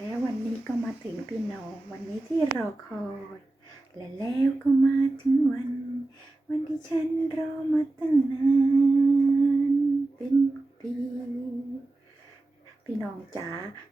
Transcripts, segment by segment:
แล้ววันนี้ก็มาถึงพี่น้องวันนี้ที่รอคอย และแล้วก็มาถึงวัน วันที่ฉันรอมาตั้งนานเป็นปีพี่น้องจ๋า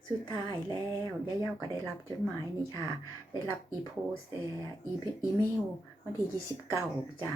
สุดท้ายแล้วย่าเย้าก็ได้รับจดหมายนี่ค่ะ ได้รับอีโพสเอ่ออีอีเมล วันที่29จ้ะ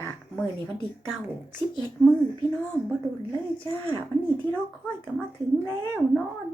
กะมือนี้วันที่9 11มือพี่น้องบ่โดนเลยจ้า วันนี้ที่เราคอยก็มาถึงแล้วนอน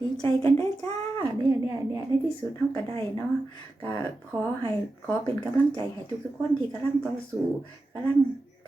ดีใจกันได้จ้าเนี่ยเนี่ยเนี่ยในที่สุดเท่าก็ได้เนาะก็ขอให้ขอเป็นกำลังใจให้ทุกๆคนที่กำลังต่อสู้กำลัง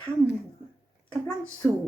ทำกำลังสู่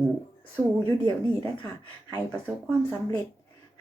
สู่อยู่เดี๋ยวนี้นะคะให้ประสบความสำเร็จ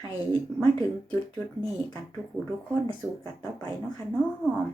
ให้มาถึงจุดจุดนี้กันทุกผู้ทุกคนสู่กันต่อไปเนาะค่ะเนาะ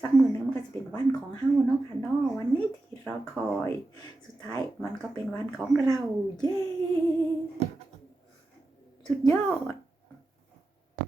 สักมือนึงมันก็จะเป็นวันของเฮาเนาะค่ะนาะวันนี้ที่เราคอย สุดท้ายมันก็เป็นวันของเรา เย้สุดยอด